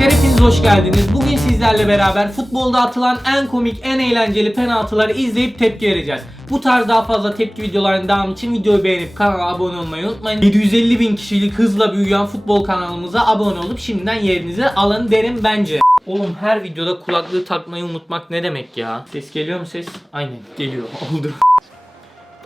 Arkadaşlar hepiniz hoş geldiniz. Bugün sizlerle beraber futbolda atılan en komik, en eğlenceli penaltıları izleyip tepki vereceğiz. Bu tarz daha fazla tepki videolarının devamı için videoyu beğenip kanala abone olmayı unutmayın. 750 bin kişilik hızla büyüyen futbol kanalımıza abone olup şimdiden yerinizi alın derim bence. Oğlum her videoda kulaklığı takmayı unutmak ne demek ya? Ses geliyor mu ses? Aynen geliyor. Oldu.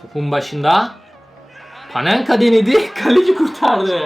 Topun başında Panenka denedi. Kaleci kurtardı.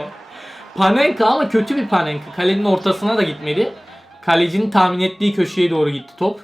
Panenka ama kötü bir Panenka. Kalenin ortasına da gitmedi. Kalecinin tahmin ettiği köşeye doğru gitti top.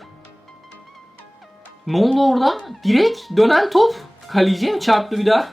Ne oldu orada? Direkt dönen top. Kaleciye mi çarptı bir daha?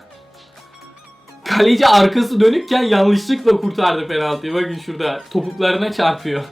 Kaleci arkası dönükken yanlışlıkla kurtardı penaltıyı. Bakın şurada topuklarına çarpıyor.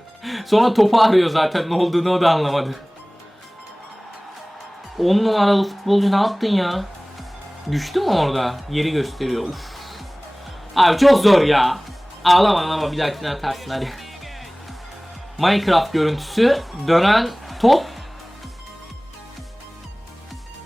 Sonra topu arıyor zaten ne olduğunu o da anlamadı. 10 numaralı futbolcu ne yaptın ya? Düştü mü orada? Yeri gösteriyor. Uf. Abi çok zor ya. Ağlama ağlama bir dahakine atarsın hadi. Minecraft görüntüsü. Dönen top.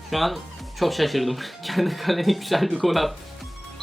Şu an çok şaşırdım. Kendi kalene güzel bir gol attı.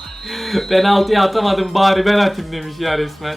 Penaltıya atamadım bari ben atayım demiş ya resmen.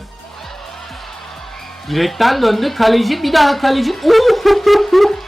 Direkten döndü. Kaleci bir daha kaleci.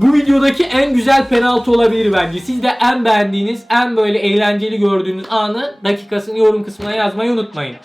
Bu videodaki en güzel penaltı olabilir bence. Siz de en beğendiğiniz, en böyle eğlenceli gördüğünüz anı dakikasını yorum kısmına yazmayı unutmayın.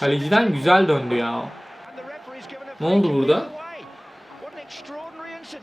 Kaleciden güzel döndü ya. Ne oldu burada?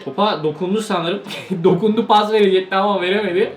Topa dokundu sanırım. dokundu pas verecekti ama veremedi.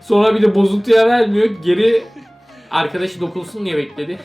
Sonra bir de bozuntuya vermiyor. Geri arkadaşı dokunsun diye bekledi.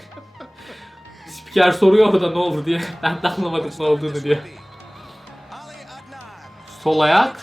Spiker soruyor orada ne olur diye. Ben de anlamadım ne olduğunu diye. Sol ayak.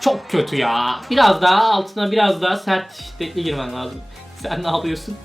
Çok kötü ya. Biraz daha altına biraz daha sert şiddetli girmen lazım. Sen ne yapıyorsun?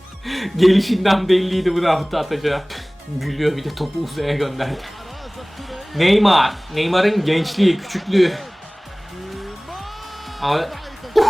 Gelişinden belliydi bu rahatı atacağı. Gülüyor bir de topu uzaya gönderdi. Neymar. Neymar'ın gençliği, küçüklüğü. Abi...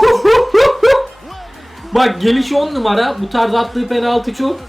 Bak geliş 10 numara. Bu tarz attığı penaltı çok.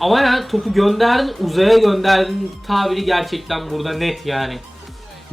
Ama yani topu gönderdin, uzaya gönderdin tabiri gerçekten burada net yani.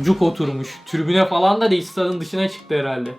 Cuk oturmuş. Tribüne falan da değil stadın dışına çıktı herhalde.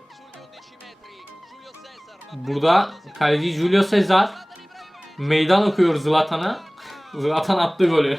Burada kaleci Julio Cesar meydan okuyor Zlatan'a. Zlatan attı golü.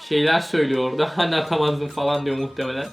Şeyler söylüyor orada. Hani atamazdın falan diyor muhtemelen.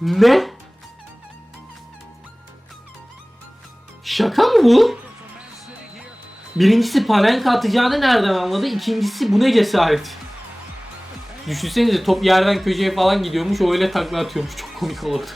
Ne? Şaka mı bu? Birincisi Panenka atacağını nereden anladı? İkincisi bu ne cesaret? Düşünsenize top yerden köşeye falan gidiyormuş o öyle takla atıyormuş. Çok komik olurdu.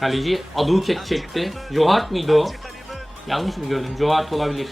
Kaleci Aduket çekti. Johart mıydı o? Yanlış mı gördüm? Johart olabilir.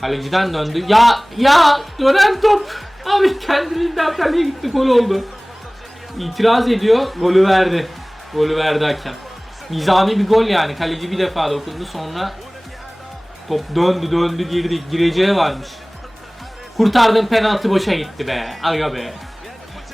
Kaleciden döndü. Ya ya dönen top. Abi kendiliğinden kaleye gitti gol oldu. İtiraz ediyor. Golü verdi. Golü verdi hakem. Nizami bir gol yani. Kaleci bir defa dokundu sonra top döndü döndü girdi. Gireceği varmış. Kurtardığın penaltı boşa gitti be. Aga be.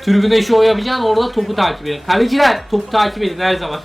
Tribüne şov yapacaksın orada topu takip edin. Kaleciler topu takip edin her zaman.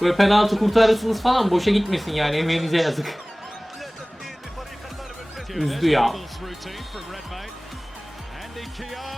Böyle penaltı kurtarırsınız falan boşa gitmesin yani emeğinize yazık. Üzdü ya.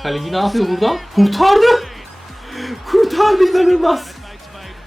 Kaleci ne yapıyor burada? Kurtardı. Kurtardı inanılmaz.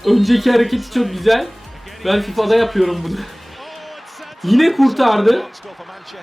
Önceki hareketi çok güzel. Ben FIFA'da yapıyorum bunu. Yine kurtardı.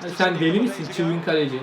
Ya sen deli misin çılgın kaleci?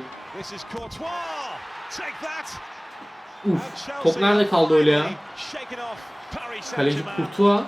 Uf, top nerede kaldı öyle ya? Kaleci Kurtuğa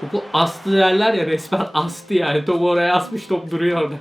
topu astı derler ya resmen astı yani. Topu oraya asmış top duruyor orada.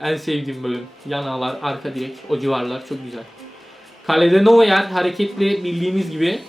En sevdiğim bölüm. Yan ağlar, arka direk, o civarlar çok güzel. Kalede Neuer hareketli bildiğimiz gibi.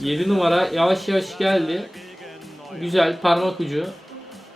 7 numara yavaş yavaş geldi. Güzel parmak ucu.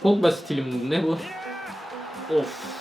Pogba stilim bu. Ne bu? Of.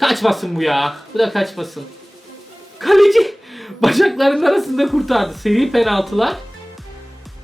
Kaçmasın bu ya. Bu da kaçmasın. Kaleci bacaklarının arasında kurtardı. Seri penaltılar.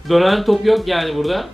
Dönen top yok yani burada.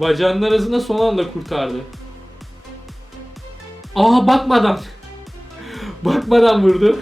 Bacağının arasında son anda kurtardı. Aa bakmadan. bakmadan vurdu.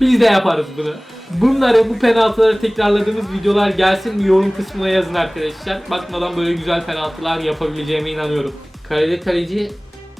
Biz de yaparız bunu. Bunları bu penaltıları tekrarladığımız videolar gelsin yorum kısmına yazın arkadaşlar. Bakmadan böyle güzel penaltılar yapabileceğime inanıyorum. Kalede kaleci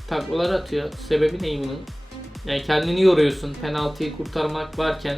taklalar atıyor. Sebebi ne bunun? Yani kendini yoruyorsun. Penaltıyı kurtarmak varken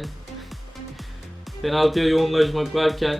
Penaltıya yoğunlaşmak varken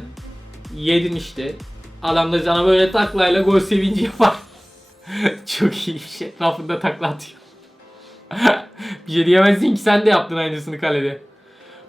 yedin işte. Adam da sana böyle taklayla gol sevinci yapar. Çok iyi bir şey. Rafında takla atıyor. bir şey diyemezsin ki sen de yaptın aynısını kalede.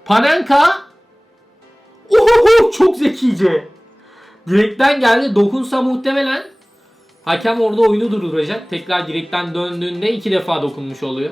Panenka Oho çok zekice. Direkten geldi. Dokunsa muhtemelen hakem orada oyunu durduracak. Tekrar direkten döndüğünde iki defa dokunmuş oluyor.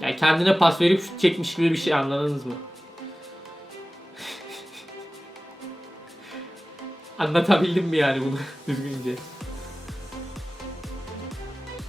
Yani kendine pas verip şut çekmiş gibi bir şey anladınız mı? Anlatabildim mi yani bunu düzgünce?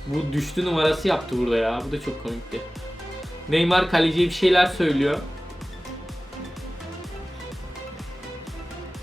Bu düştü numarası yaptı burada ya. Bu da çok komikti. Neymar kaleciye bir şeyler söylüyor.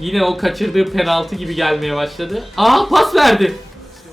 Yine o kaçırdığı penaltı gibi gelmeye başladı. Aa pas verdi.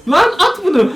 Lan at bunu.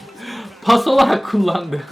pas olarak kullandı.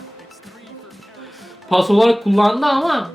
Pas olarak kullandı ama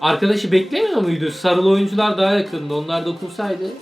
arkadaşı beklemiyor muydu? Sarılı oyuncular daha yakındı. Onlar dokunsaydı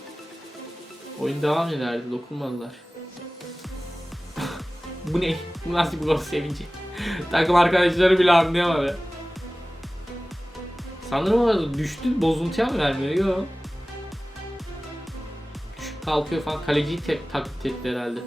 oyun devam ederdi. Dokunmadılar. Bu ne? Bu nasıl bir gol sevinci? Takım arkadaşları bile anlayamadı. Sanırım orada düştü. Bozuntuya mı vermiyor? Yok. Düşüp kalkıyor falan. Kaleciyi tek taklit etti herhalde.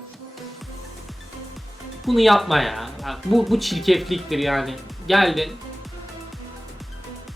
Bunu yapma ya. Bu, bu çirkefliktir yani. Geldin.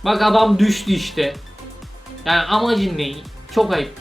Bak adam düştü işte. Yani amacın ne? Çok ayıp.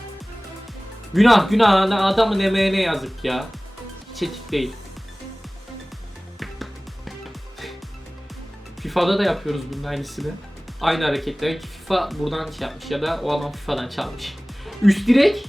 Günah günah adamın emeğine yazık ya. Hiç değil. FIFA'da da yapıyoruz bunun aynısını. Aynı hareketleri ki FIFA buradan şey yapmış ya da o adam FIFA'dan çalmış. Üst direk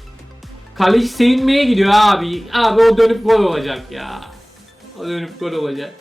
kaleci sevinmeye gidiyor abi. Abi o dönüp gol olacak ya. O dönüp gol olacak.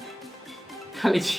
Kaleci.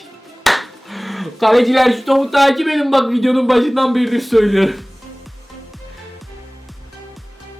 Kaleciler şu topu takip edin bak videonun başından beridir söylüyorum.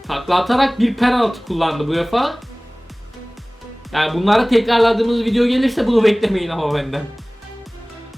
Takla atarak bir penaltı kullandı bu defa. Yani bunları tekrarladığımız video gelirse bunu beklemeyin ama benden.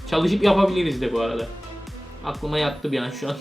Çalışıp yapabiliriz de bu arada. Aklıma yattı bir an şu an.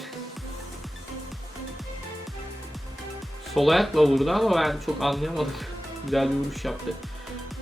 Sol ayakla vurdu ama ben çok anlayamadım. Güzel bir vuruş yaptı.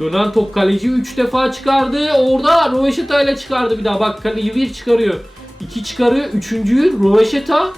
Dönen top kaleci 3 defa çıkardı. Orada Roveşeta ile çıkardı bir daha. Bak kaleci 1 çıkarıyor. 2 çıkarıyor. Üçüncüyü Roveşeta.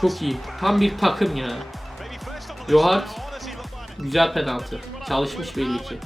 Çok iyi. Tam bir takım ya. Johart. Güzel penaltı. Çalışmış belli ki.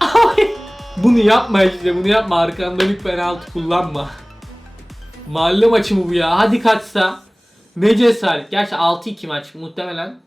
bunu yapma işte bunu yapma. Arkandan bir penaltı kullanma. Mahalle maçı mı bu ya? Hadi kaçsa. Ne cesaret. Gerçi 6-2 maç muhtemelen.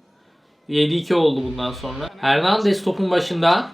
7-2 oldu bundan sonra. Hernandez topun başında.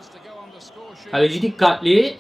Kaleci dikkatli.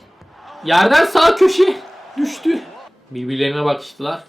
Yerden sağ köşe düştü. Birbirlerine bakıştılar.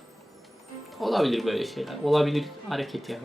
Olabilir böyle şeyler. Olabilir hareket yani.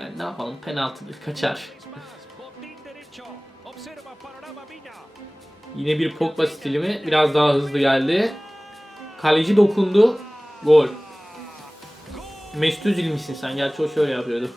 Yani ne yapalım penaltıdır kaçar. Yine bir Pogba stili mi? Biraz daha hızlı geldi. Kaleci dokundu. Gol. Mesut Özil misin sen? Gerçi o şöyle yapıyordu.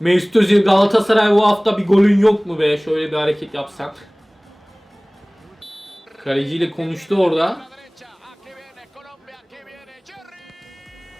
Mesut Özil Galatasaray bu hafta bir golün yok mu be? Şöyle bir hareket yapsan. Kaleciyle konuştu orada.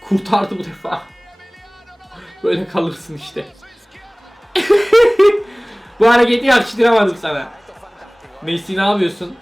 Kurtardı bu defa. Böyle kalırsın işte. bu hareketi yakıştıramadım sana. Messi ne yapıyorsun?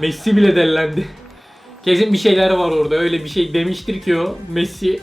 Messi bile delilendi. Kesin bir şeyler var orada. Öyle bir şey demiştir ki o. Messi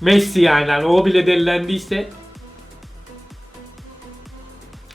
Messi yani, yani o bile delilendiyse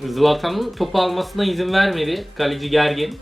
Zlatan'ın topu almasına izin vermedi. Kaleci gergin.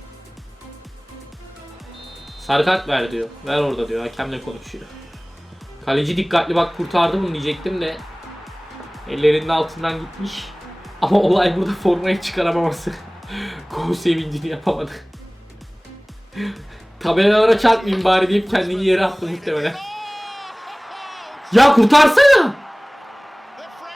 Sarı kart ver diyor. Ver orada diyor. Hakemle konuşuyor. Kaleci dikkatli bak kurtardı bunu diyecektim de ellerinin altından gitmiş. Ama olay burada formayı çıkaramaması. Gol sevincini yapamadı. Tabelalara çarpmayayım bari deyip kendini yere attı muhtemelen. Ya kurtarsana!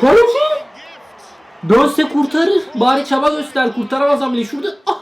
Kaleci! Dönse kurtarır. Bari çaba göster. Kurtaramazsam bile şurada. Ah!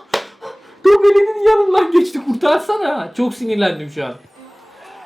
Dömbelenin yanından geçti. Kurtarsana. Çok sinirlendim şu an.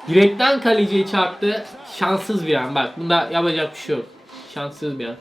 Direkten kaleciye çarptı. Şanssız bir an. Bak bunda yapacak bir şey yok. Şanssız bir an.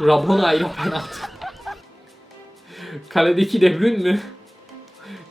Rabona ile penaltı. Kaledeki De Bruyne mü?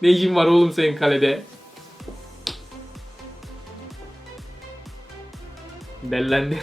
Ne işin var oğlum senin kalede? Bellendi.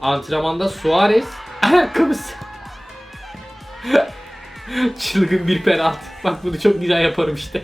Antrenmanda Suarez ayakkabısı. Çılgın bir penaltı. Bak bunu çok güzel yaparım işte.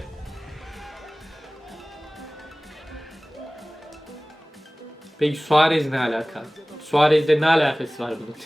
Peki Suarez ne alaka? Suarez'le ne alakası var bunun?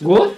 Gol?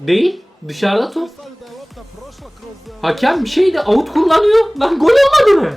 Değil. Dışarıda top. Hakem bir şeydi out kullanıyor. Lan gol olmadı mı?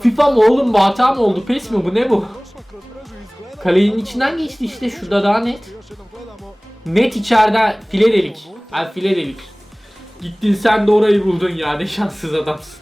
FIFA mı oğlum bu hata mı oldu? PES mi bu ne bu? Kalenin içinden geçti işte şurada daha net. Net içeride file delik. Ha file delik. Gittin sen de orayı buldun ya ne şanssız adamsın.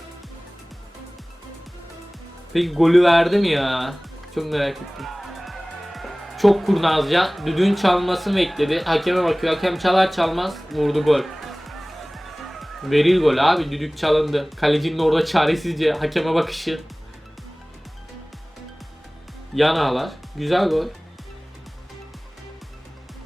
Peki golü verdi mi ya? Çok merak ettim. Çok kurnazca düdüğün çalmasını bekledi. Hakeme bakıyor. Hakem çalar çalmaz vurdu gol. Veril gol abi düdük çalındı. Kalecinin orada çaresizce hakeme bakışı. Yan ağlar. Güzel gol.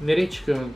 Nereye çıkıyorsun?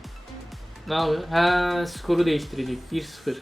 Ne yapıyor? Ha skoru değiştirecek. 1-0.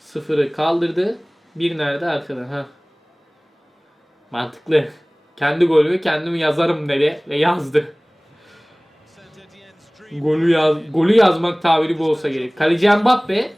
Sıfırı kaldırdı. Bir nerede? Arkada. Ha. Mantıklı. Kendi golümü kendim yazarım dedi ve yazdı. Golü yaz golü yazmak tabiri bu olsa gerek. Kaleci Mbappe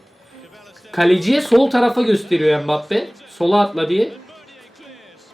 kaleciye sol tarafa gösteriyor Mbappe. Sola atla diye.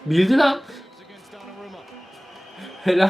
Bildi lan. Helal.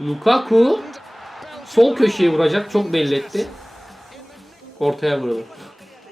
Lukaku. Sol köşeye vuracak. Çok belli etti. Ortaya vurdu.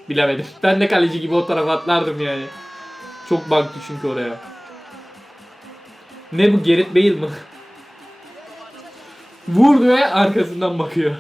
Bilemedim. Ben de kaleci gibi o tarafa atlardım yani. Çok baktı çünkü oraya. Ne bu Gerrit Bale mı? Vurdu ve arkasından bakıyor.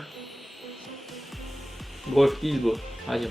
Golf değil bu. Hacım.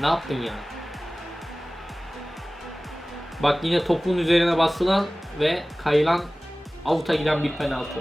Ne yaptın ya? Bak yine topun üzerine basılan ve kayılan avuta giden bir penaltı.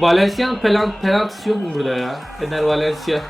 Valencia'nın penaltısı yok mu burada ya? Ener Valencia.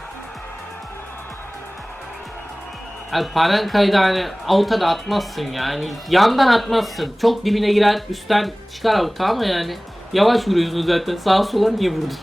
Yani Pananka'yı da hani avuta da atmazsın yani. Yandan atmazsın. Çok dibine girer üstten çıkar avuta ama yani. Yavaş vuruyorsun zaten. Sağa sola niye vurdun?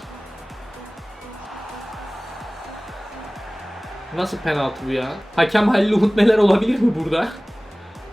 Nasıl penaltı bu ya? Hakem Halil Umut Meler olabilir mi burada?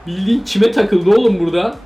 Bildiğin çime takıldı oğlum burada.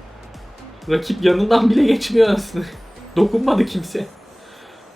Rakip yanından bile geçmiyor aslında. Dokunmadı kimse.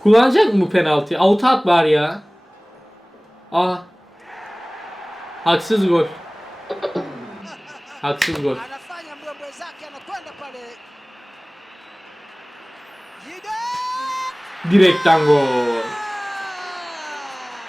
Kullanacak mı bu penaltıyı? Out'a at bari ya. Aa. Haksız gol. Haksız gol. Direkten gol.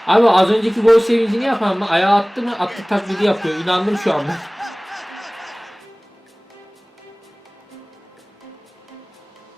Abi az önceki gol sevincini yapan mı? Ayağı attı mı? Attı taklidi yapıyor. İnandım şu anda.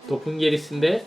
Topun gerisinde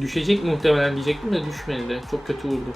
düşecek muhtemelen diyecektim de düşmedi de. Çok kötü vurdu.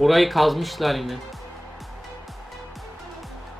Orayı kazmışlar yine.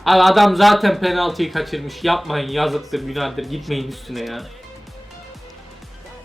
Abi adam zaten penaltıyı kaçırmış. Yapmayın yazıktır günahtır. Gitmeyin üstüne ya.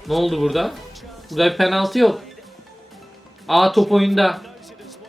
Ne oldu burada? Burada bir penaltı yok. Aa top oyunda.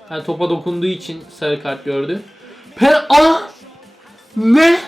Ha, topa dokunduğu için sarı kart gördü. Pen Aa! Ne?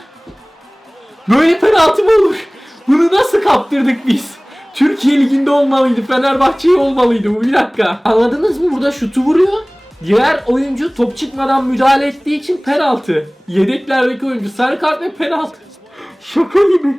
Böyle penaltı mı olur? Bunu nasıl kaptırdık biz? Türkiye Ligi'nde olmalıydı. Fenerbahçe'ye olmalıydı bu. Bir dakika. Anladınız mı? Burada şutu vuruyor. Diğer oyuncu top çıkmadan müdahale ettiği için penaltı. Yedeklerdeki oyuncu sarı kart ve penaltı. Şaka gibi.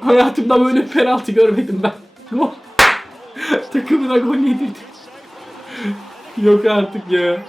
Hayatımda böyle penaltı görmedim ben. Gol. Takımına gol yedirdi. Yok artık ya.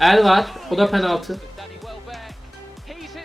El var. O da penaltı.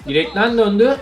Direkten döndü.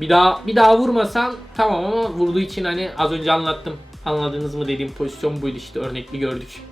Bir daha bir daha vurmasan tamam ama vurduğu için hani az önce anlattım. Anladınız mı dediğim pozisyon buydu işte örnekli gördük.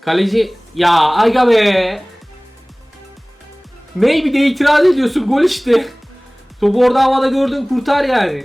Kaleci ya aga be. Maybe de itiraz ediyorsun gol işte. Topu orada havada gördün kurtar yani.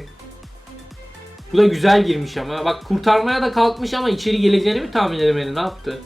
Bu da güzel girmiş ama. Bak kurtarmaya da kalkmış ama içeri geleceğini mi tahmin edemedi? Ne yaptı?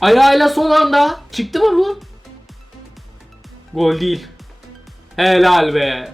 Ayağıyla son anda. Çıktı mı bu? Gol değil. Helal be.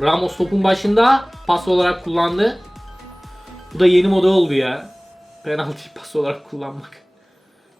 Ramos topun başında pas olarak kullandı. Bu da yeni moda oldu ya. Penaltı pas olarak kullanmak.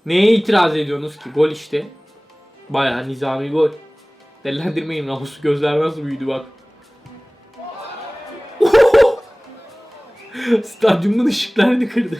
Neye itiraz ediyorsunuz ki? Gol işte. Bayağı nizami gol. Dellendirmeyin Ramus'u gözler nasıl büyüdü bak. Stadyumun ışıklarını kırdı.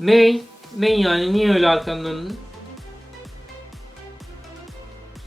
Ne? Ne yani? Niye öyle arkanın önünü?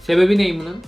Sebebi ne bunun?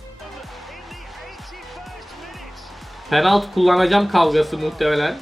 Penaltı kullanacağım kavgası muhtemelen.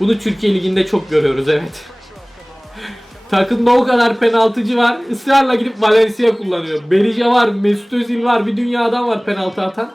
Bunu Türkiye Ligi'nde çok görüyoruz evet. Takımda o kadar penaltıcı var. ısrarla gidip Valencia kullanıyor. Berija var, Mesut Özil var, bir dünya adam var penaltı atan.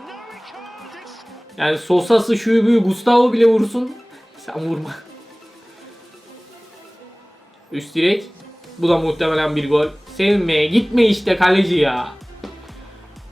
Yani Sosa'sı şu büyü Gustavo bile vursun. Sen vurma. Üst direk. Bu da muhtemelen bir gol. Sevme gitme işte kaleci ya.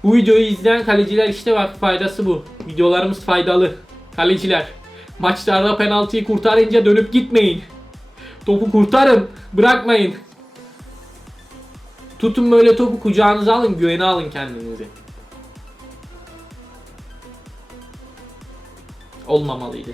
Bu videoyu izleyen kaleciler işte bak faydası bu. Videolarımız faydalı. Kaleciler. Maçlarda penaltıyı kurtarınca dönüp gitmeyin. Topu kurtarın. Bırakmayın. Tutun böyle topu kucağınıza alın. Güvene alın kendinizi. Olmamalıydı.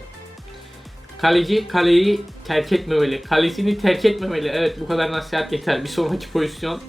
Kaleci kaleyi terk etmemeli. Kalesini terk etmemeli. Evet bu kadar nasihat yeter. Bir sonraki pozisyon.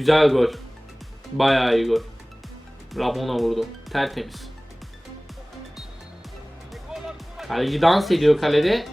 Güzel gol. Bayağı iyi gol. Ramona vurdu. Tertemiz. Kaleci dans ediyor kalede.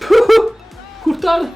Kurtardı.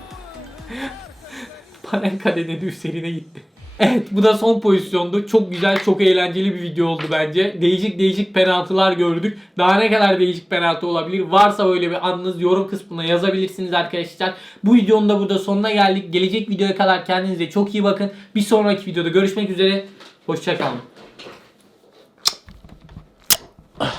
Panenka denedi üzerine gitti. Evet bu da son pozisyondu. Çok güzel, çok eğlenceli bir video oldu bence. Değişik değişik penaltılar gördük. Daha ne kadar değişik penaltı olabilir? Varsa böyle bir anınız yorum kısmına yazabilirsiniz arkadaşlar. Bu videonun da burada sonuna geldik. Gelecek videoya kadar kendinize çok iyi bakın. Bir sonraki videoda görüşmek üzere. Hoşçakalın.